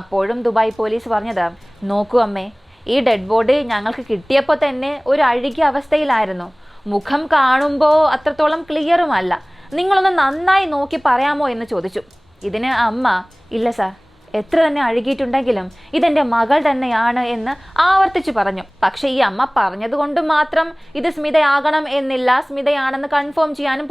അപ്പോഴും ദുബായ് പോലീസ് പറഞ്ഞത് നോക്കൂ അമ്മേ ഈ ഡെഡ് ബോഡി ഞങ്ങൾക്ക് കിട്ടിയപ്പോൾ തന്നെ ഒരു അഴുകിയ അവസ്ഥയിലായിരുന്നു. മുഖം കാണുമ്പോൾ അത്രത്തോളം ക്ലിയറുമല്ല നിങ്ങളൊന്ന് നന്നായി നോക്കി പറയാമോ എന്ന് ചോദിച്ചു. ഇതിന് അമ്മ ഇല്ല സാർ എത്ര തന്നെ അഴുകിയിട്ടുണ്ടെങ്കിലും ഇതെന്റെ മകൾ തന്നെയാണ് എന്ന് ആവർത്തിച്ചു പറഞ്ഞു. പക്ഷേ ഈ അമ്മ പറഞ്ഞതുകൊണ്ട് മാത്രം ഇത് സ്മിതയാകണം എന്നില്ല. സ്മിതയാണെന്ന് കൺഫേം ചെയ്യാനും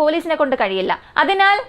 പോലീസിനെ കൊണ്ട് കഴിയില്ല. അതിനാൽ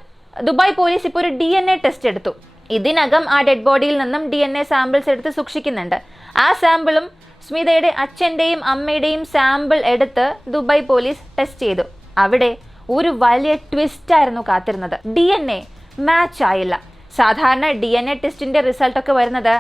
ദുബായ് പോലീസ് ഇപ്പോൾ ഒരു ഡി ടെസ്റ്റ് എടുത്തു. ഇതിനകം ആ ഡെഡ് ബോഡിയിൽ നിന്നും ഡി സാമ്പിൾസ് എടുത്ത് സൂക്ഷിക്കുന്നുണ്ട്. ആ സാമ്പിളും സ്മിതയുടെ അച്ഛന്റെയും അമ്മയുടെയും സാമ്പിൾ എടുത്ത് ദുബായ് പോലീസ് ടെസ്റ്റ് ചെയ്തു. അവിടെ ഒരു വലിയ ട്വിസ്റ്റ് ആയിരുന്നു കാത്തിരുന്നത്. ഡി എൻ എ മാച്ച് ആയില്ല. സാധാരണ ഡി എൻ എ ടെസ്റ്റിന്റെ റിസൾട്ടൊക്കെ വരുന്നത്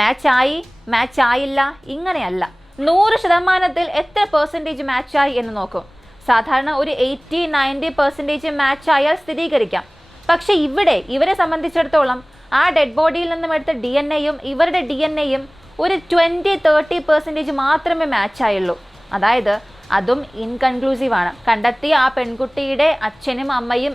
മാച്ച് ആയി മാച്ച് ആയില്ല ഇങ്ങനെയല്ല. നൂറ് ശതമാനത്തിൽ എത്ര പെർസെന്റേജ് മാച്ചായി എന്ന് നോക്കും. സാധാരണ ഒരു എയ്റ്റി നയന്റി പെർസെന്റേജ് മാച്ച് ആയാൽ സ്ഥിരീകരിക്കാം. പക്ഷേ ഇവിടെ ഇവരെ സംബന്ധിച്ചിടത്തോളം ആ ഡെഡ് ബോഡിയിൽ നിന്നും എടുത്ത ഡി എൻ എയും ഇവരുടെ ഡി എൻ എയും ഒരു ട്വന്റി തേർട്ടി പെർസെന്റേജ് മാത്രമേ മാച്ച് ആയുള്ളൂ. അതായത് അതും ഇൻകൺക്ലൂസീവാണ് കണ്ടെത്തിയ ആ പെൺകുട്ടിയുടെ അച്ഛനും അമ്മയും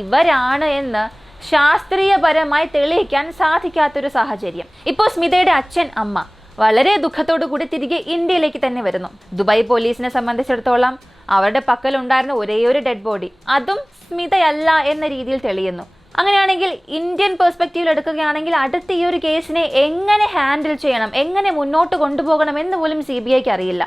ഇവരാണ് എന്ന് ശാസ്ത്രീയപരമായി തെളിയിക്കാൻ സാധിക്കാത്തൊരു സാഹചര്യം. ഇപ്പോൾ സ്മിതയുടെ അച്ഛൻ അമ്മ വളരെ ദുഃഖത്തോടു കൂടി തിരികെ ഇന്ത്യയിലേക്ക് തന്നെ വരുന്നു. ദുബായ് പോലീസിനെ സംബന്ധിച്ചിടത്തോളം അവരുടെ പക്കലുണ്ടായിരുന്ന ഒരേ ഒരു ഡെഡ് ബോഡി അതും സ്മിതയല്ല എന്ന രീതിയിൽ തെളിയുന്നു. അങ്ങനെയാണെങ്കിൽ ഇന്ത്യൻ പെർസ്പെക്റ്റീവിൽ എടുക്കുകയാണെങ്കിൽ അടുത്ത ഈ ഒരു കേസിനെ എങ്ങനെ ഹാൻഡിൽ ചെയ്യണം? എങ്ങനെ മുന്നോട്ട് കൊണ്ടുപോകണം എന്ന് പോലും സി ബി ഐക്ക് അറിയില്ല.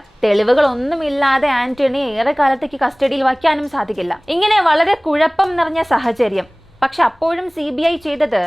തെളിവുകളൊന്നുമില്ലാതെ ആന്റണി ഏറെ കാലത്തേക്ക് കസ്റ്റഡിയിൽ വയ്ക്കാനും സാധിക്കില്ല. ഇങ്ങനെ വളരെ കുഴപ്പം നിറഞ്ഞ സാഹചര്യം. പക്ഷെ അപ്പോഴും സി ബി ഐ ചെയ്തത്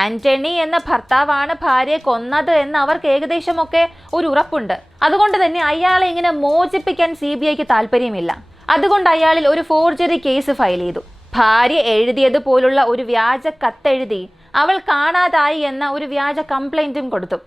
ആന്റണി എന്ന ഭർത്താവാണ് ഭാര്യയെ കൊന്നത് എന്ന് അവർക്ക് ഏകദേശമൊക്കെ ഒരു ഉറപ്പുണ്ട്. അതുകൊണ്ട് തന്നെ അയാളെ ഇങ്ങനെ മോചിപ്പിക്കാൻ സി ബി ഐക്ക് താല്പര്യമില്ല. അതുകൊണ്ട് അയാളിൽ ഒരു ഫോർജറി കേസ് ഫയൽ ചെയ്തു. ഭാര്യ എഴുതിയതുപോലുള്ള ഒരു വ്യാജ കത്തെഴുതി അവൾ കാണാതായി എന്ന ഒരു വ്യാജ കംപ്ലൈന്റും കൊടുത്തു.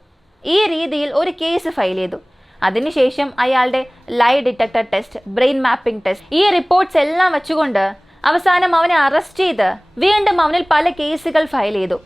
ഈ രീതിയിൽ ഒരു കേസ് ഫയൽ ചെയ്തു. അതിനുശേഷം അയാളുടെ lie detector test brain mapping test ഈ റിപ്പോർട്ട്സ് എല്ലാം വെച്ചുകൊണ്ട് അവസാനം അവനെ അറസ്റ്റ് ചെയ്ത് വീണ്ടും അവനിൽ പല കേസുകൾ ഫയൽ ചെയ്തു.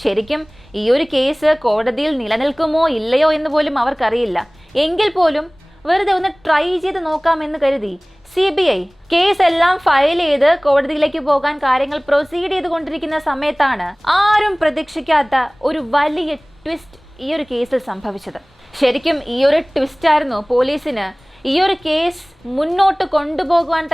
ശരിക്കും ഈ ഒരു കേസ് കോടതിയിൽ നിലനിൽക്കുമോ ഇല്ലയോ എന്ന് പോലും അവർക്കറിയില്ല. എങ്കിൽ പോലും വെറുതെ ഒന്ന് ട്രൈ ചെയ്ത് നോക്കാമെന്ന് കരുതി. സി ബി ഐ കേസ് എല്ലാം ഫയൽ ചെയ്ത് കോടതിയിലേക്ക് പോകാൻ കാര്യങ്ങൾ പ്രൊസീഡ് ചെയ്തുകൊണ്ടിരിക്കുന്ന സമയത്താണ് ആരും പ്രതീക്ഷിക്കാത്ത ഒരു വലിയ ട്വിസ്റ്റ് ഈ ഒരു കേസിൽ സംഭവിച്ചത്. ശരിക്കും ഈ ഒരു ട്വിസ്റ്റ് ആയിരുന്നു പോലീസിന് ഈ ഒരു കേസ് മുന്നോട്ട് കൊണ്ടുപോകുവാൻ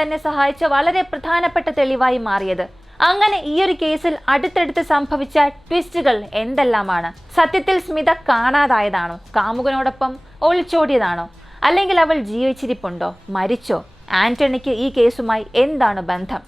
തന്നെ സഹായിച്ച വളരെ പ്രധാനപ്പെട്ട തെളിവായി മാറിയത്. അങ്ങനെ ഈ ഒരു കേസിൽ അടുത്തടുത്ത് സംഭവിച്ച ട്വിസ്റ്റുകൾ എന്തെല്ലാമാണ്? സത്യത്തിൽ സ്മിത കാണാതായതാണോ? കാമുകനോടൊപ്പം ഒളിച്ചോടിയതാണോ? അല്ലെങ്കിൽ അവൾ ജീവിച്ചിരിപ്പുണ്ടോ? മരിച്ചോ? ആന്റണിക്ക് ഈ കേസുമായി എന്താണ് ബന്ധം?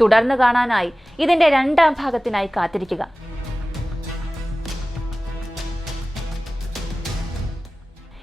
തുടർന്ന് കാണാനായി ഇതിന്റെ രണ്ടാം ഭാഗത്തിനായി കാത്തിരിക്കുക.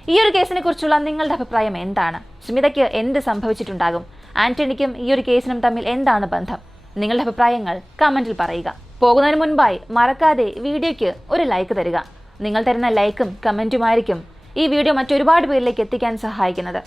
ഈ ഒരു കേസിനെ കുറിച്ചുള്ള നിങ്ങളുടെ അഭിപ്രായം എന്താണ്? സ്മിതയ്ക്ക് എന്ത് സംഭവിച്ചിട്ടുണ്ടാകും? ആന്റണിക്കും ഈ ഒരു കേസിനും തമ്മിൽ എന്താണ് ബന്ധം? നിങ്ങളുടെ അഭിപ്രായങ്ങൾ കമന്റിൽ പറയുക. പോകുന്നതിന് മുൻപായി മറക്കാതെ വീഡിയോയ്ക്ക് ഒരു ലൈക്ക് തരിക. നിങ്ങൾ തരുന്ന ലൈക്കും കമന്റുമായിരിക്കും ഈ വീഡിയോ മറ്റൊരുപാട് പേരിലേക്ക് എത്തിക്കാൻ സഹായിക്കുന്നത്.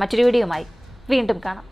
മറ്റൊരു വീഡിയോയുമായി വീണ്ടും കാണാം.